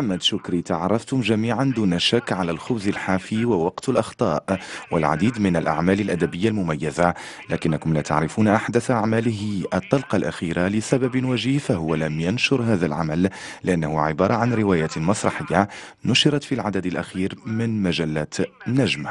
محمد شكري تعرفتم جميعا دون شك على الخبز الحافي ووقت الأخطاء والعديد من الأعمال الأدبية المميزة لكنكم لا تعرفون أحدث أعماله. الطلقة الأخيرة لسبب وجيه فهو لم ينشر هذا العمل لأنه عبارة عن رواية مسرحية نشرت في العدد الأخير من مجلة نجمة.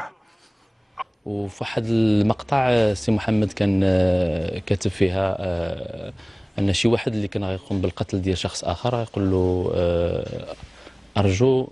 وفي واحد المقطع سي محمد كان آه، كاتب فيها آه، أن شي واحد اللي كان غيقوم بالقتل ديال شخص آخر يقول له آه، أرجو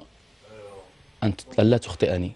أن لا تخطئني.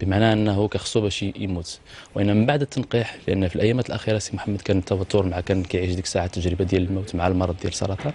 بمعنى أنه كخصو باش يموت. وان من بعد التنقيح لأن في الايامات الأخيرة سي محمد كان التوتر مع كان كيعيش ديك الساعة تجربه ديال الموت مع المرض ديال السرطان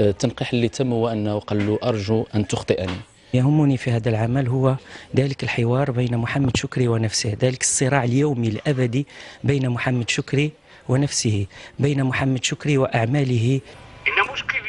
التنقيح اللي تم هو أنه قال له أرجو أن تخطئني. يهمني في هذا العمل هو ذلك الحوار بين محمد شكري ونفسه. ذلك الصراع اليومي الأبدي بين محمد شكري ونفسه بين محمد شكري وأعماله.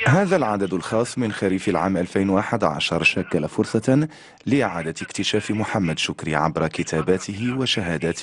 هذا العدد الخاص من خريف العام 2011 شكل فرصة لإعادة اكتشاف محمد شكري عبر كتاباته وشهادات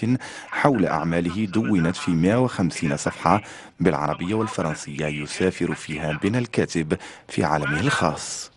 حول أعماله دونت في 150 صفحة بالعربية والفرنسية يسافر فيها بنا الكاتب في عالمه الخاص.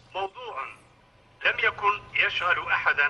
لم يكن يشغل أحدا.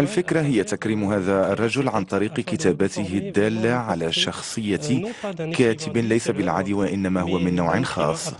الفكرة هي تكريم هذا الرجل عن طريق كتاباته الدالة على شخصية كاتب ليس بالعادي وإنما هو من نوع خاص.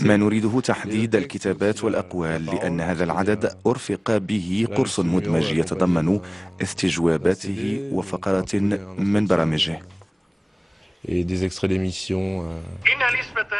ما نريده تحديد الكتابات والأقوال لأن هذا العدد أرفق به قرص مدمج يتضمن استجواباته وفقرات من برامجه.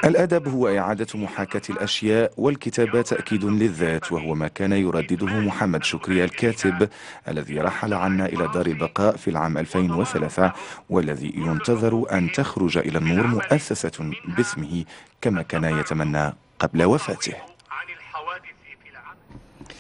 الأدب هو إعادة محاكاة الأشياء والكتابة تأكيد للذات وهو ما كان يردده محمد شكري الكاتب الذي رحل عنا إلى دار البقاء في العام 2003 والذي ينتظر أن تخرج إلى النور مؤسسة باسمه كما كان يتمنى قبل وفاته.